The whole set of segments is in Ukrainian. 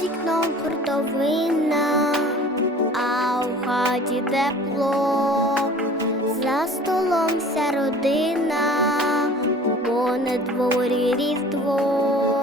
Вікном хуртовина, а у хаті тепло, за столом вся родина, бо на дворі різдво,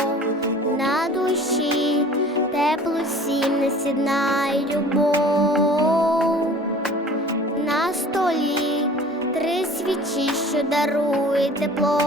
на душі тепло всім несідна й любов. На столі три свічі, що дарує тепло.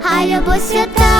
Хай любов свята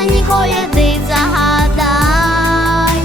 співанні коляди загадай.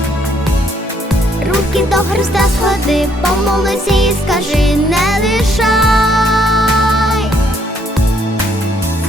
Руки до Христа сходи, помолися і скажи, не лишай.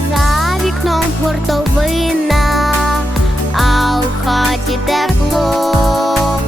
За вікном хуртовина, а у хаті тепло,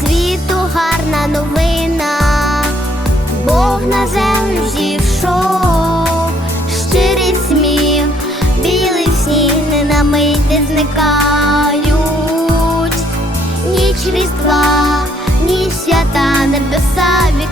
світу гарна новина, Бог на землю зійшов,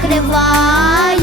небеса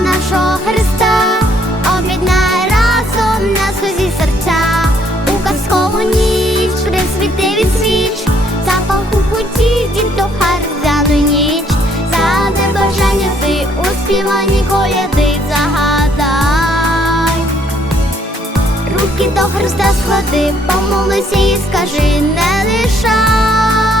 до Христа сходи, помолися і скажи, не лишай.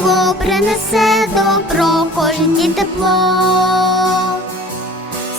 Різдво принесе добро, кожній тепло.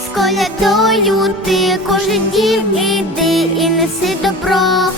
З колядою ти кожен дім іди і неси добро.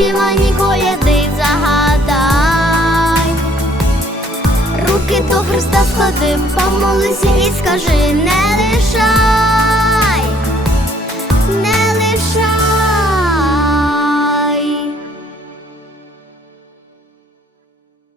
співаніко єди загадай, руки до Христа склади, помолися і скажи, не лишай, не лишай.